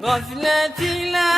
Gaflet ile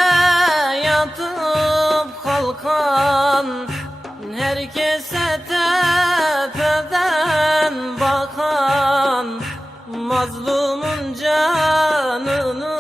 yatıp kalkan Herkese tepeden bakan Mazlumun canını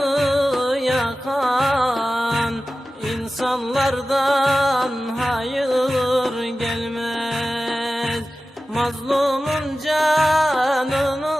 yakan İnsanlardan hayır gelmez. Mazlumun canını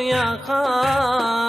yakan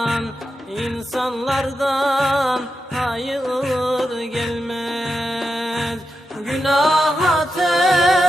İnsanlardan hayır gelmez. Günaha tevbe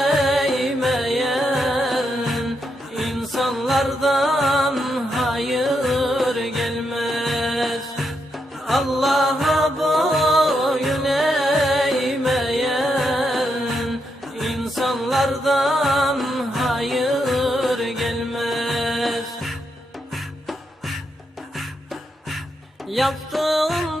Yaptığından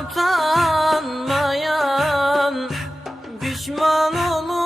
utanmayan Pişman olup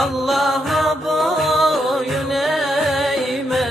Allah'a boyun eğmeyen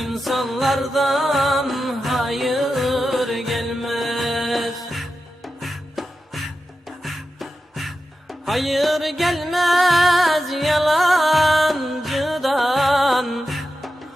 insanlardan hayır gelmez. Hayır gelmez yalancıdan.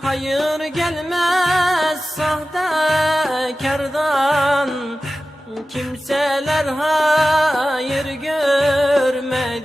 Hayır gelmez sahtekardan. Kimseler hayır görmedi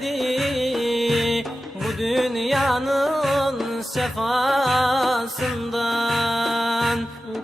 sefasından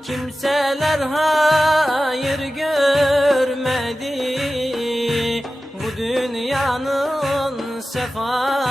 Kimseler hayır görmedi. Bu dünyanın sefasından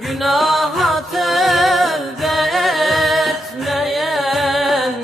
Günaha tevbe etmeyen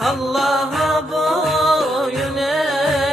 Allah'a boyun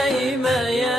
eğmeyen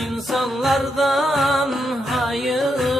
insanlardan hayır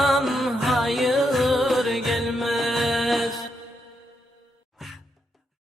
Anam hayır.